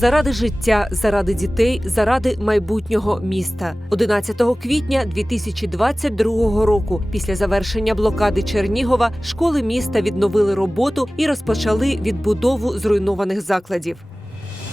заради життя, заради дітей, заради майбутнього міста. 11 квітня 2022 року, після завершення блокади Чернігова, школи міста відновили роботу і розпочали відбудову зруйнованих закладів.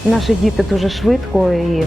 Наші діти дуже швидко і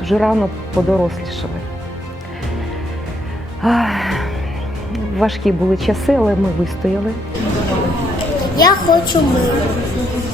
дуже рано подорослішали. Ах, Важкі були часи, але ми вистояли. Я хочу миру.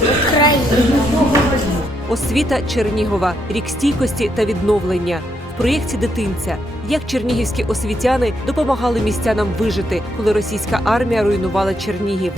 Україну. Освіта Чернігова, рік стійкості та відновлення. В проєкті дитинця як чернігівські освітяни допомагали містянам вижити, коли російська армія руйнувала Чернігів.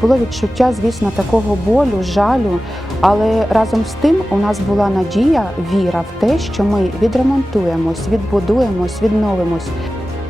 Було відчуття, звісно, такого болю, жалю, але разом з тим у нас була надія, віра в те, що ми відремонтуємось, відбудуємось, відновимось.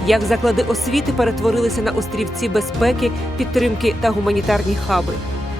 Як заклади освіти перетворилися на острівці безпеки, підтримки та гуманітарні хаби.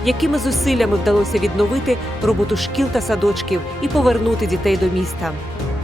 Якими зусиллями вдалося відновити роботу шкіл та садочків і повернути дітей до міста?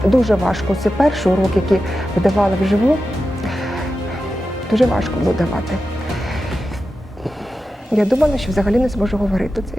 Дуже важко. Це перший урок, який видавали вживу. Дуже важко було давати. Я думала, що взагалі не зможу говорити це.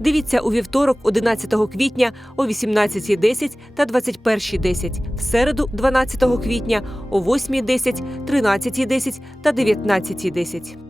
Дивіться у вівторок, 11 квітня о 18.10 та 21.10, в середу, 12 квітня о 8.10, 13.10 та 19.10.